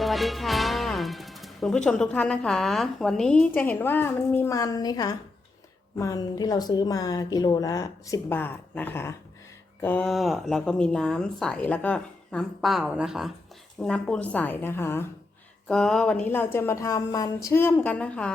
สวัสดีค่ะ คุณผู้ชมทุกท่านนะคะ วันนี้จะเห็นว่ามันมีมันนี่ค่ะ มันที่เราซื้อมากิโลละ 10 บาทนะคะ ก็เราก็มีน้ำใสแล้วก็น้ำเปล่านะคะ น้ำปูนใสนะคะ ก็วันนี้เราจะมาทำมันเชื่อมกันนะคะ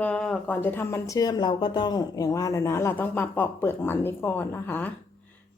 ก็ก่อนจะทำมันเชื่อมเราก็ต้องอย่างว่าเลยนะ เราต้องมาปอกเปลือกมันนี้ก่อนนะคะ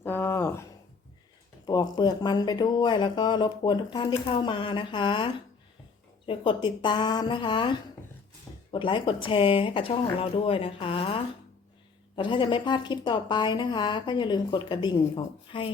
ก็ ปอกเปลือกมันไปด้วย แล้วก็รบกวนทุกท่านที่เข้ามานะคะช่วยกดติดตามนะคะ กดไลค์กดแชร์ให้กับช่องของเราด้วยนะคะแล้วถ้าจะไม่พลาดคลิปต่อไปนะคะ ก็อย่าลืมกดกระดิ่งของให้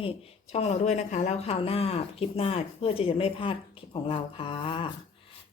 ช่องเราด้วยนะคะ แล้วคราวหน้าคลิปหน้าเพื่อจะจะไม่พลาดคลิปของเราค่ะ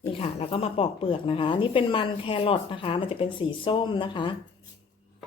นี่ค่ะ แล้วก็มาปอกเปลือกนะคะ นี่เป็นมันแครอทนะคะ มันจะเป็นสีส้มนะคะ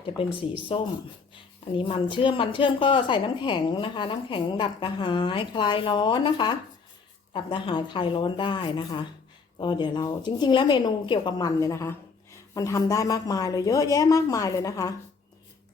จะเป็นสีส้ม อันนี้มันเชื่อมมันเชื่อมก็ใส่น้ำแข็งนะคะ น้ำแข็งดับกระหายคลายร้อนนะคะ ดับกระหายคลายร้อนได้นะคะก็เดี๋ยวเราจริง ๆ แล้วเมนูเกี่ยวกับมันเนี่ยนะคะ มันทำได้มากมายเลยเยอะแยะมากมายเลยนะคะ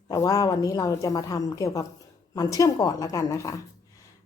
แต่ว่าวันนี้เราจะมาทำเกี่ยวกับมันเชื่อมก่อนละกันนะคะ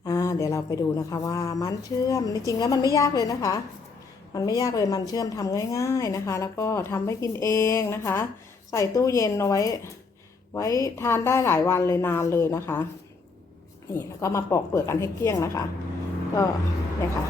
อ่าเดี๋ยวเราไปดูนะคะว่ามันเชื่อมจริงๆแล้วมันไม่ยากเลยนะคะ มันไม่ยากเลยมันเชื่อมทำง่าย ๆนะคะ แล้วก็ทำไว้กินเองนะคะ ใส่ตู้เย็นเอาไว้ ไว้ทานได้หลายวันเลยนานเลยนะคะ นี่แล้วก็มาปอกเปลือกกันให้เกลี้ยงนะคะ ก็เนี่ยค่ะ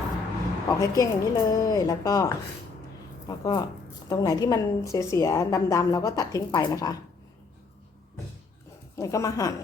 ปอกให้เกลี้ยงอย่างนี้เลยแล้วก็ แล้วก็ตรงไหนที่มันเสียๆดำๆเราก็ตัดทิ้งไปนะคะแล้วก็มาหั่น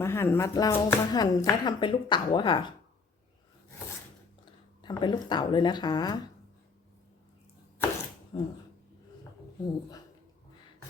มาหั่นมัดเรามาหั่นถ้าทำเป็นลูกเต๋าอะค่ะทำเป็นลูกเต๋าเลยนะคะ อืม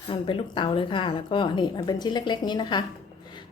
หั่นเป็นลูกเต๋าเลยค่ะ แล้วก็นี่มันเป็นชิ้นเล็ก ๆ นี้นะคะ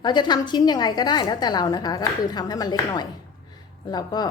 เราจะทำชิ้นยังไงก็ได้แล้วแต่เรานะคะ ก็คือทำให้มันเล็กหน่อย เราก็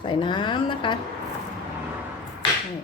ใส่น้ำนะคะนี่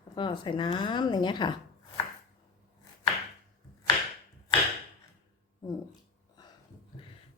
แล้วก็ใส่น้ำอย่างเงี้ยค่ะ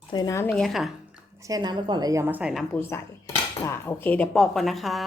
ใส่น้ำอย่างเงี้ยค่ะแช่น้ำไว้ก่อนเลยอย่ามาใส่น้ำปูใส่อ่าโอเค เดี๋ยวปอกก่อนนะคะ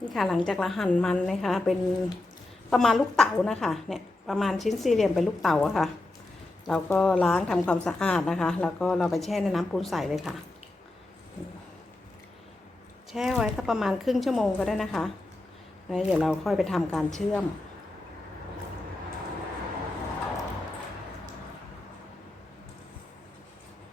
นี่ค่ะหลังจากเราหั่นมันนะคะ เป็นประมาณลูกเต๋านะคะเนี่ยประมาณชิ้นสี่เหลี่ยมเป็นลูกเต๋าอะค่ะเราก็ล้างทำความสะอาดนะคะ แล้วก็เราไปแช่ในน้ำปูนใสเลยค่ะ แช่ไว้สักประมาณครึ่งชั่วโมงก็ได้นะคะแล้วเดี๋ยวเราค่อยไปทำการเชื่อม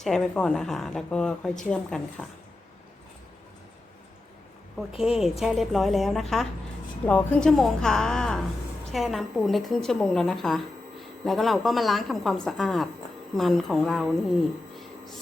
แช่ไว้ก่อนนะคะ แล้วก็ค่อยเชื่อมกันค่ะ โอเค แช่เรียบร้อยแล้วนะคะ รอครึ่งชั่วโมงค่ะ แช่น้ำปูนได้ครึ่งชั่วโมงแล้วนะคะ แล้วก็เราก็มาล้างทำความสะอาดมันของเรานี่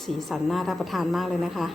สีสันน่ารับประทานมากเลยนะคะ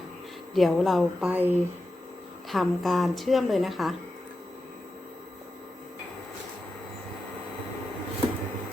เดี๋ยวเราไปทำการเชื่อมเลยนะคะ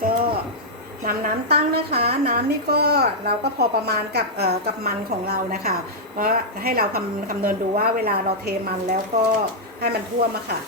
ก็ นำน้ำตั้งนะคะ น้ำนี่ก็เราก็พอประมาณกับเอ่อกับมันของเรานะคะว่าให้เราคำคำนวณดูว่าเวลาเราเทมันแล้วก็ให้มันท่วมอะค่ะ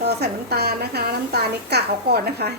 ก็ใส่น้ำตาลนะคะ น้ำตาลนี่กะเอาก่อนนะคะ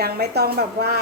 ยังไม่ต้องแบบว่า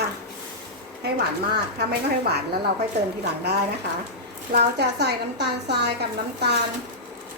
ให้หวานมาก ถ้าไม่ก็ให้หวานแล้วเราค่อยเติมทีหลังได้นะคะ เราจะใส่น้ำตาลทรายกับน้ำตาล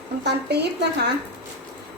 น้ำตาลปี๊บนะคะ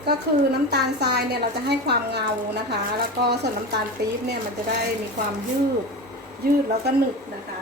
ก็คือน้ำตาลทรายเนี่ยเราจะให้ความเงานะคะ แล้วก็ส่วนน้ำตาลปี๊บเนี่ยมันจะได้มีความยืดยืดแล้วก็หนึบนะคะ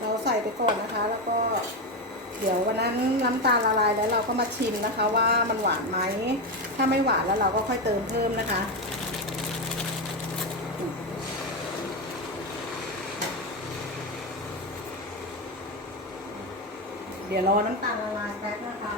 เราใส่ไปก่อนนะคะ แล้วก็เดี๋ยววันนั้นน้ำตาลละลายแล้วเราก็มาชิมนะคะ ว่ามันหวานไหม ถ้าไม่หวานแล้วเราก็ค่อยเติมเพิ่มนะคะ เดี๋ยวรอน้ำตาลละลายแป๊บนะคะ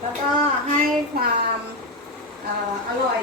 แล้วก็ให้ความเอ่อร่อย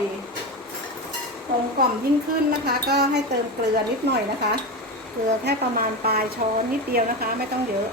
กลมกล่อมยิ่งขึ้นนะคะ ก็ให้เติมเกลือนิดหน่อยนะคะ เกลือแค่ประมาณปลายช้อนนิดเดียวนะคะ ไม่ต้องเยอะ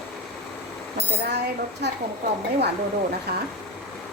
มันจะได้รสชาติกลมกล่อมไม่หวานโดดๆนะคะ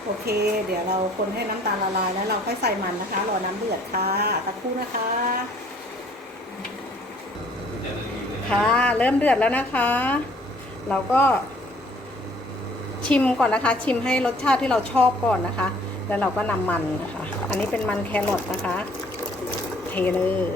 โอเค เดี๋ยวเราคนให้น้ำตาลละลายแล้วเราค่อยใส่มันนะคะ รอน้ำเดือดค่ะตะคู่นะคะ ค่ะ เริ่มเดือดแล้วนะคะ เราก็ชิมก่อนนะคะ ชิมให้รสชาติที่เราชอบก่อนนะคะ แล้วเราก็นำมันนะคะ อันนี้เป็นมันแครอทนะคะ เทเลย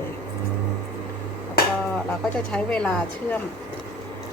แล้วก็เราก็จะใช้เวลาเชื่อม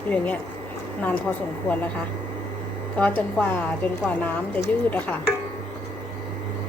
อยู่อย่างเงี้ยนานพอสมควรนะคะ ก็จนกว่าจนกว่าน้ำจะยืดอะค่ะ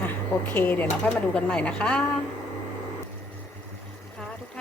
อะโอเค เดี๋ยวเราค่อยมาดูกันใหม่นะคะ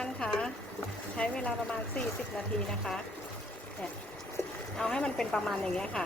านคะ ใช้เวลาประมาณ 40 นาทีนะคะเนี่ยเอาให้มันเป็นประมาณอย่างเงี้ยค่ะ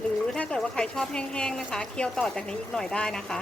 หรือถ้าเกิดว่าใครชอบแห้งๆนะคะ เคี่ยวต่อจากนี้อีกหน่อยได้นะคะ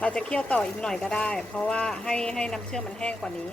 เราจะเคี่ยวต่ออีกหน่อยก็ได้ เพราะว่าให้ให้น้ำเชื่อมมันแห้งกว่านี้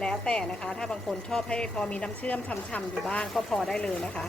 แล้วแต่นะคะ ถ้าบางคนชอบให้พอมีน้ำเชื่อมช่ำๆอยู่บ้างก็พอได้เลยนะคะ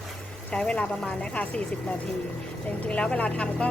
ใช้เวลาประมาณนะคะ40 นาที จริงๆแล้วเวลาทำก็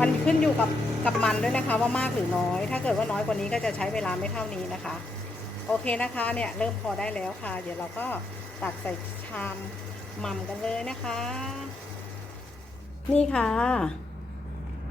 มันขึ้นอยู่กับ กับมันด้วยนะคะว่ามากหรือน้อย ถ้าเกิดว่าน้อยกว่านี้ก็จะใช้เวลาไม่เท่านี้นะคะ โอเคนะคะเนี่ยเริ่มพอได้แล้วค่ะ เดี๋ยวเราก็ตักใส่ชามหม่ำกันเลยนะคะ นี่ค่ะ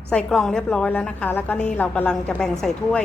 ใส่กล่องเรียบร้อยแล้วนะคะ แล้วก็นี่เรากำลังจะแบ่งใส่ถ้วย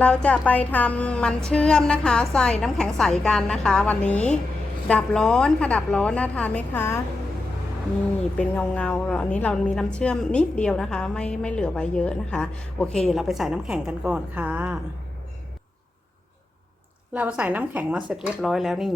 เราจะไปทำมันเชื่อมนะคะ ใส่น้ำแข็งใสกันนะคะ วันนี้ดับร้อนค่ะดับร้อนน่าทานไหมคะ นี่เป็นเงาเงาอันนี้เรามีน้ำเชื่อมนิดเดียวนะคะ ไม่ไม่เหลือไว้เยอะนะคะ โอเคเดี๋ยวเราไปใส่น้ำแข็งกันก่อนค่ะ เราใส่น้ำแข็งมาเสร็จเรียบร้อยแล้วนี่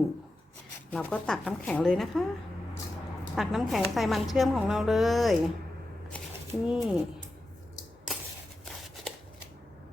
เราก็ตักน้ำแข็งเลยนะคะ ตักน้ำแข็งใส่มันเชื่อมของเราเลย นี่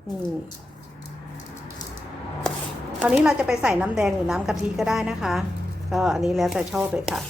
นี่คราวนี้เราจะไปใส่น้ำแดงหรือน้ำกะทิก็ได้นะคะ ก็อันนี้แล้วแต่ชอบเลยค่ะ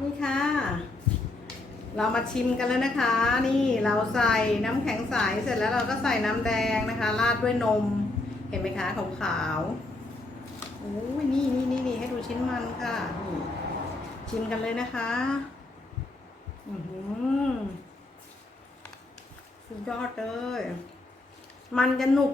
นี่ค่ะ เรามาชิมกันแล้วนะคะ นี่เราใส่น้ำแข็งใสเสร็จแล้วเราก็ใส่น้ำแดงนะคะ ราดด้วยนม เห็นไหมคะขาวขาวๆโอ้ยนี่นี่นี่นี่ให้ดูชิ้นมันค่ะนี่ชิมกันเลยนะคะอือหือสุดยอดเลย มันจะหนุบ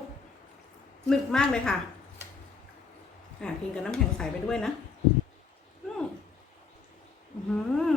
หนึบมากเลยค่ะ อะกินกับน้ำแข็งใสไปด้วยนะ อืมอื้อหือ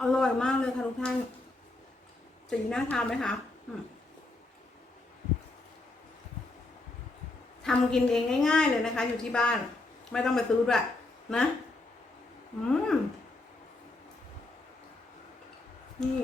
อร่อยมากเลยค่ะทุกท่านสีน่าทานไหมคะทำกินเองง่าย ๆ เลยนะคะ อยู่ที่บ้าน ไม่ต้องไปซื้อด้วยนะ อืม นี่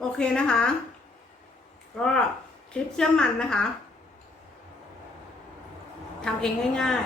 โอเคนะคะ ก็คลิปเชื่อมมันนะคะทำเองง่าย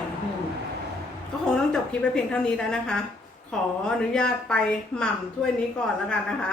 ๆ ก็คงต้องจบคลิปไปเพียงเท่านี้แล้วนะคะ ขออนุญาตไปหม่ำถ้วยนี้ก่อนแล้วกันนะคะ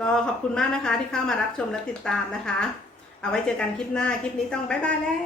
ก็ขอบคุณมากนะคะที่เข้ามารับชมและติดตามนะคะ เอาไว้เจอกันคลิปหน้า คลิปนี้ต้องบ๊ายบายแล้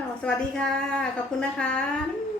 ว สวัสดีค่ะ ขอบคุณนะคะ